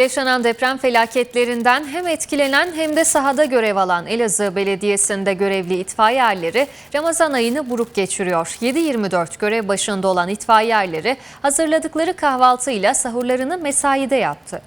Yaşanan deprem felaketlerinden hem etkilenen hem de sahada görev alan Elazığ Belediyesi'nde görevli itfaiye erleri Ramazan ayını buruk geçiriyor. 7-24 görev başında olan itfaiye erleri hazırladıkları kahvaltıyla sahurlarını mesaide yaptı.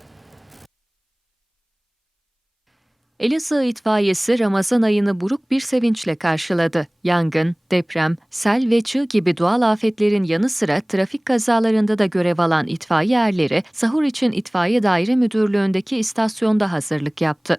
Elazığ itfaiyesi Ramazan ayını buruk bir sevinçle karşıladı. Yangın, deprem, sel ve çığ gibi doğal afetlerin yanı sıra trafik kazalarında da görev alan itfaiye erleri sahur için itfaiye daire müdürlüğündeki istasyonda hazırlık yaptı.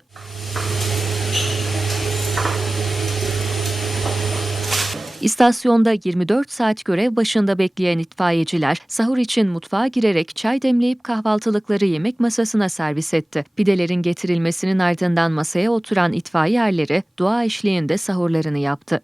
İstasyonda 24 saat görev başında bekleyen itfaiyeciler sahur için mutfağa girerek çay demleyip kahvaltılıkları yemek masasına servis etti. Pidelerin getirilmesinin ardından masaya oturan itfaiye erleri dua eşliğinde sahurlarını yaptı.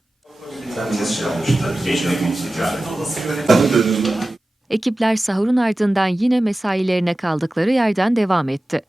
Ekipler sahurun ardından yine mesailerine kaldıkları yerden devam etti.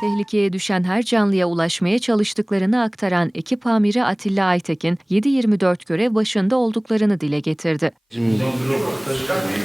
Tehlikeye düşen her canlıya ulaşmaya çalıştıklarını aktaran ekip amiri Atilla Aytekin, 7-24 görev başında olduklarını dile getirdi.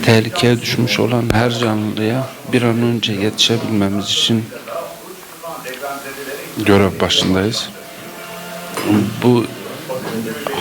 tehlikeye düşmüş olan her canlıya bir an önce yetişebilmemiz için görev başındayız. Bu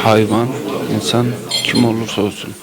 hayvan, insan kim olursa olsun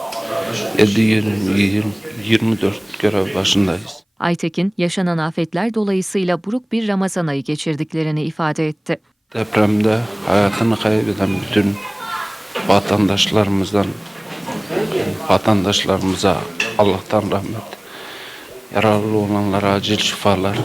7 20 24 görev başındayız. Aytekin, yaşanan afetler dolayısıyla buruk bir Ramazan ayı geçirdiklerini ifade etti. Depremde hayatını kaybeden bütün vatandaşlarımızdan vatandaşlarımıza Allah'tan rahmet. Yaralı olanlara acil şifalar.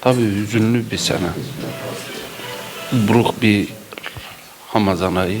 Tabii hüzünlü bir sene. Buruk bir Ramazan ayı.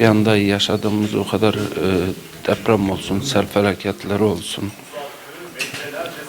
Bir anda yaşadığımız o kadar e, deprem olsun, sel felaketleri olsun.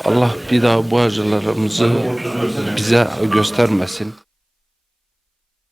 Allah bir daha bu acılarımızı bize göstermesin.